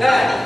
对。